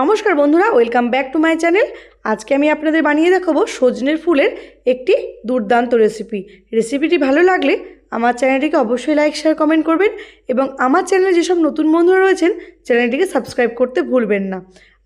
নমস্কার বন্ধুরা, welcome back to my channel. আজকে আমি আপনাদের বানিয়ে দেখাবো সজনের ফুলের একটি দুর্দান্ত রেসিপি। রেসিপিটি ভালো লাগলে আমার চ্যানেলটিকে অবশ্যই লাইক, শেয়ার, কমেন্ট করবেন এবং আমার চ্যানেলে যেসব নতুন বন্ধুরা রয়েছেন, চ্যানেলটিকে সাবস্ক্রাইব করতে ভুলবেন না।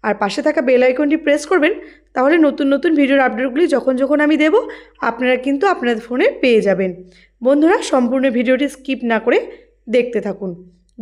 আর পাশে থাকা বেল আইকনটি প্রেস করবেন, তাহলে নতুন নতুন ভিডিওর আপডেটগুলি যখন যখন আমি দেব, আপনারা কিন্তু আপনাদের ফোনে পেয়ে যাবেন। বন্ধুরা, সম্পূর্ণ ভিডিওটি স্কিপ না করে দেখতে থাকুন।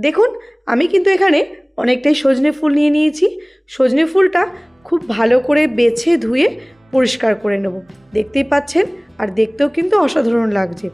দেখুন, আমি কিন্তু এখানে অনেকটাই সজনে ফুল নিয়ে নিয়েছি। সজনে ফুলটা খুব ভালো করে বেছে ধুয়ে পরিষ্কার করে নেব। দেখতেই পাচ্ছেন, আর দেখতেও কিন্তু অসাধারণ লাগছে।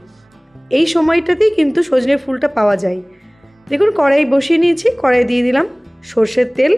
এই সময়টাতেই কিন্তু সজনে ফুলটা পাওয়া যায়। দেখুন, কড়াই বসিয়ে নিয়েছি, কড়াই দিয়ে দিলাম সর্ষের তেল।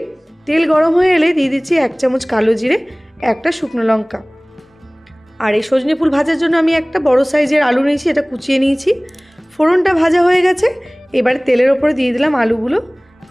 তেল গরম হয়ে এলে দিয়ে দিচ্ছি এক চামচ কালো জিরে, একটা শুকনো লঙ্কা। আর এই সজনে ফুল ভাজার জন্য আমি একটা বড় সাইজের আলু নিয়েছি, এটা কুচিয়ে নিয়েছি। ফোড়নটা ভাজা হয়ে গেছে এবার তেলের ওপরে দিয়ে দিলাম আলুগুলো।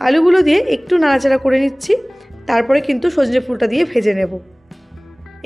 আলুগুলো দিয়ে একটু নাড়াচাড়া করে নিচ্ছি, তারপরে কিন্তু সজনে ফুলটা দিয়ে ভেজে নেব।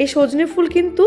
এই সজনে ফুল কিন্তু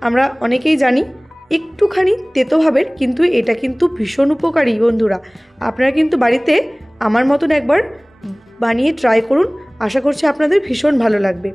আমরা অনেকেই জানি, একটুখানি তেতো ভাবের, কিন্তু এটা কিন্তু ভীষণ উপকারী বন্ধুরা। আপনারা কিন্তু বাড়িতে আমার মতন একবার বানিয়ে ট্রাই করুন, আশা করছি আপনাদের ভীষণ ভালো লাগবে।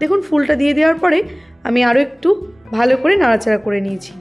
দেখুন, ফুলটা দিয়ে দেওয়ার পরে আমি আরও একটু ভালো করে নাড়াচাড়া করে নিয়েছি।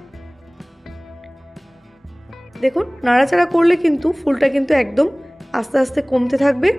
দেখুন, নাড়াচাড়া করলে কিন্তু ফুলটা কিন্তু একদম আস্তে আস্তে কমতে থাকবে।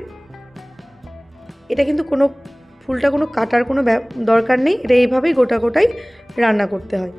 এটা কিন্তু কোনো, ফুলটা কোনো কাটার কোনো দরকার নেই। এটা এইভাবেই গোটা গোটাই রান্না করতে হয়।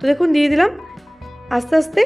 তো দেখুন, দিয়ে দিলাম। আস্তে আস্তে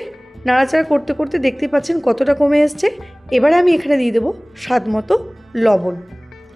নাড়াচাড়া করতে করতে দেখতে পাচ্ছেন কতটা কমে এসছে। এবারে আমি এখানে দিয়ে দেবো স্বাদ মতো লবণ।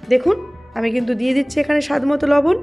দেখুন, আমি কিন্তু দিয়ে দিচ্ছি এখানে স্বাদ মতো লবণ।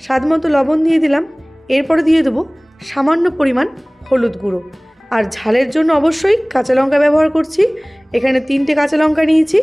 স্বাদ মতো লবণ দিয়ে দিলাম। এরপরে দিয়ে দেবো সামান্য পরিমাণ হলুদ গুঁড়ো। আর ঝালের জন্য অবশ্যই কাঁচা লঙ্কা ব্যবহার করছি। এখানে তিনটে কাঁচা লঙ্কা নিয়েছি।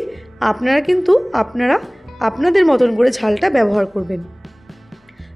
আপনারা কিন্তু আপনারা আপনাদের মতন করে ঝালটা ব্যবহার করবেন।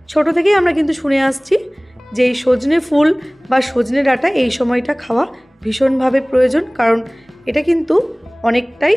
ছোট থেকেই আমরা কিন্তু শুনে আসছি যে এই সজনে ফুল বা সজনে ডাঁটা এই সময়টা খাওয়া ভীষণভাবে প্রয়োজন। কারণ এটা কিন্তু অনেকটাই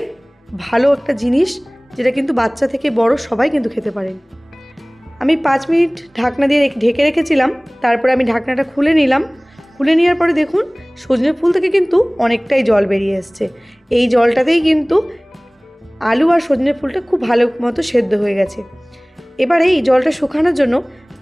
ভালো একটা জিনিস যেটা কিন্তু বাচ্চা থেকে বড় সবাই কিন্তু খেতে পারেন আমি পাঁচ মিনিট ঢাকনা দিয়ে ঢেকে রেখেছিলাম। তারপরে আমি ঢাকনাটা খুলে নিলাম। খুলে নেওয়ার পরে দেখুন, সজনে ফুল থেকে কিন্তু অনেকটাই জল বেরিয়ে এসছে। এই জলটাতেই কিন্তু আলু আর সজনে ফুলটা খুব ভালো মতো সেদ্ধ হয়ে গেছে। এবারে এই জলটা শুকানোর জন্য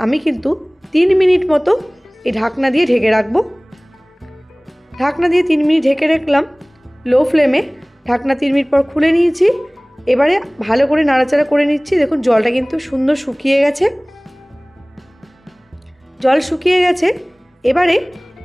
আমি কিন্তু তিন মিনিট মতো এই ঢাকনা দিয়ে ঢেকে রাখব। ঢাকনা দিয়ে তিন মিনিট ঢেকে রাখলাম, লো ফ্লেমে। ঢাকনা তিন মিনিট পর খুলে নিয়েছি। এবারে ভালো করে নাড়াচাড়া করে নিচ্ছি। দেখুন, জলটা কিন্তু সুন্দর শুকিয়ে গেছে। জল শুকিয়ে গেছে। এবারে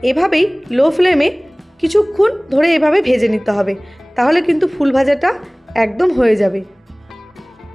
এভাবেই লো ফ্লেমে কিছুক্ষণ ধরে এভাবে ভেজে নিতে হবে। তাহলে কিন্তু ফুল ভাজাটা একদম হয়ে যাবে।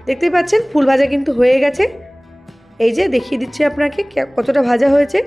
দেখতে পাচ্ছেন, ফুল ভাজা কিন্তু হয়ে গেছে। এই যে দেখিয়ে দিচ্ছি আপনাকে কতটা ভাজা হয়েছে।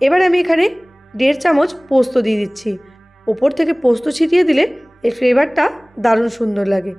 এবার আমি এখানে দেড় চামচ পোস্ত দিয়ে দিচ্ছি। ওপর থেকে পোস্ত ছিটিয়ে দিলে এর ফ্লেভারটা দারুণ সুন্দর লাগে।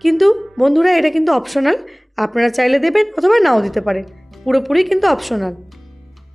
কিন্তু বন্ধুরা, এটা কিন্তু অপশনাল। আপনারা চাইলে দেবেন অথবা নাও দিতে পারেন। পুরোপুরি কিন্তু অপশনাল।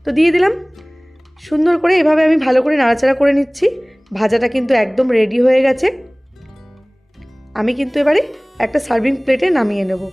তো দিয়ে দিলাম। সুন্দর করে এভাবে আমি ভালো করে নাড়াচাড়া করে নিচ্ছি। ভাজাটা কিন্তু একদম রেডি হয়ে গেছে। আমি কিন্তু এবারে একটা সার্ভিং প্লেটে নামিয়ে নেব।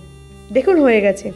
দেখুন হয়ে গেছে।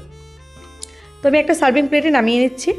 তো আমি একটা সার্ভিং প্লেটে নামিয়ে নিচ্ছি।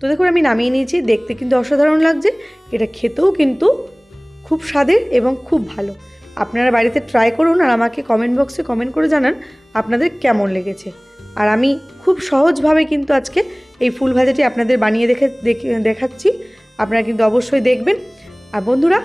তো দেখুন আমি নামিয়ে নিয়েছি। দেখতে কিন্তু অসাধারণ লাগছে। এটা খেতেও কিন্তু খুব স্বাদের এবং খুব ভালো। আপনারা বাড়িতে ট্রাই করুন আর আমাকে কমেন্ট বক্সে কমেন্ট করে জানান আপনাদের কেমন লেগেছে। আর আমি খুব সহজভাবে কিন্তু আজকে এই ফুল ভাজাটি আপনাদের বানিয়ে দেখে দেখে- দেখাচ্ছি। আপনারা কিন্তু অবশ্যই দেখবেন। আর বন্ধুরা,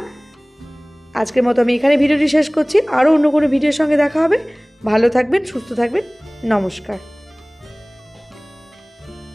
আজকের মতো আমি এখানে ভিডিওটি শেষ করছি। আরও অন্য কোনো ভিডিওর সঙ্গে দেখা হবে। ভালো থাকবেন, সুস্থ থাকবেন। নমস্কার।